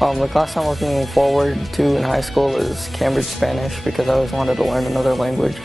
Um, the class I'm looking forward to in high school is Cambridge Spanish because I always wanted to learn another language.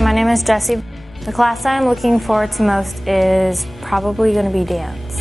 My name is Jessie. The class I'm looking forward to most is probably going to be dance.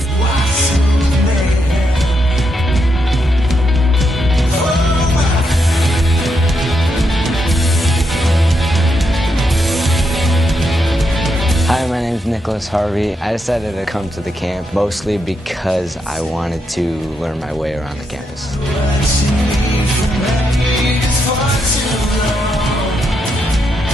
Nicholas Harvey. I decided to come to the camp mostly because I wanted to learn my way around the campus.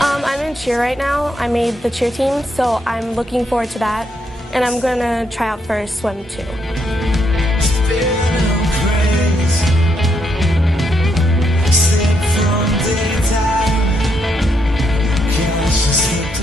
Um, I'm in cheer right now. I made the cheer team, so I'm looking forward to that. And I'm gonna try out for a swim too.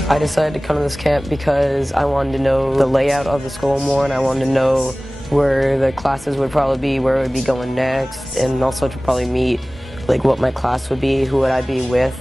I decided to come to this camp because I wanted to know the layout of the school more and I wanted to know where the classes would probably be, where I would be going next, and also to probably meet like what my class would be, who would I be with.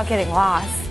About getting lost.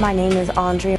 My name is Andrea.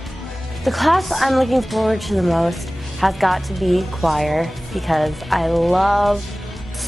The class I'm looking forward to the most has got to be choir because I love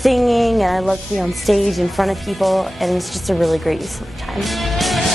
singing and I love to be on stage in front of people and it's just a really great use of my time.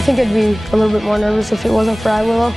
I think I'd be a little bit more nervous if it wasn't for iWillow.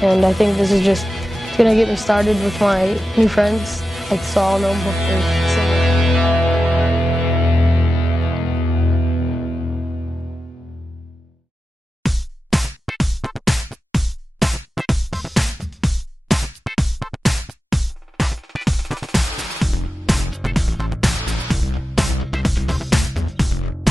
And I think this is just going to get me started with my new friends. Like, so I'll know more.